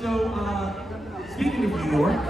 So, uh, speaking of New York,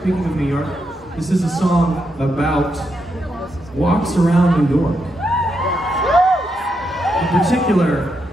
speaking of New York, this is a song about walks around New York. In particular,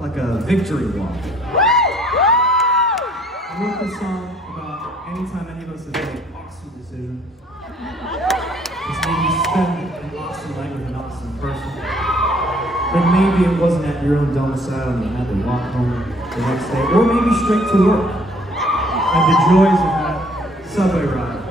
like a victory walk. I wrote this song about anytime any of us have made awesome decisions. It's made me spend an awesome night with an awesome person. But maybe it wasn't at your own domicile and you had to walk home the next day, or maybe straight to work. And the joys of that subway ride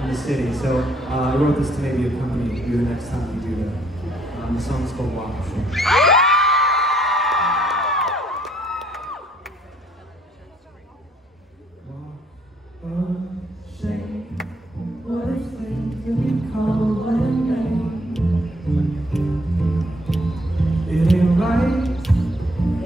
in the city. So uh, I wrote this to maybe accompany you the next time you do that. Um, the song's called Walk of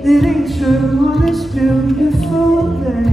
it ain't true on this beautiful day.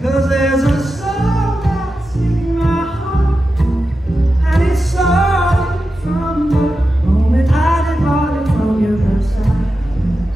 Cause there's a song that's in my heart, and it started from the moment I departed from your bedside.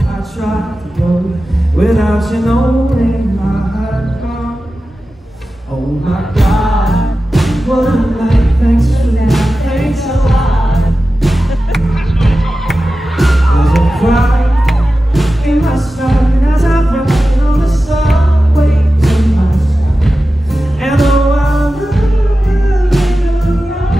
I tried to go without you knowing my heart gone. Oh my God, what a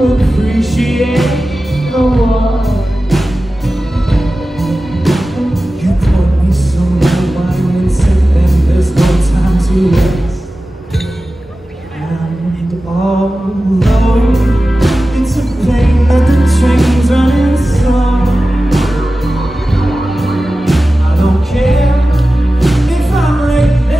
appreciate the war. You poured me some red wine and said that there's no time to waste. And although it's a pain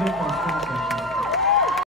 Thank you.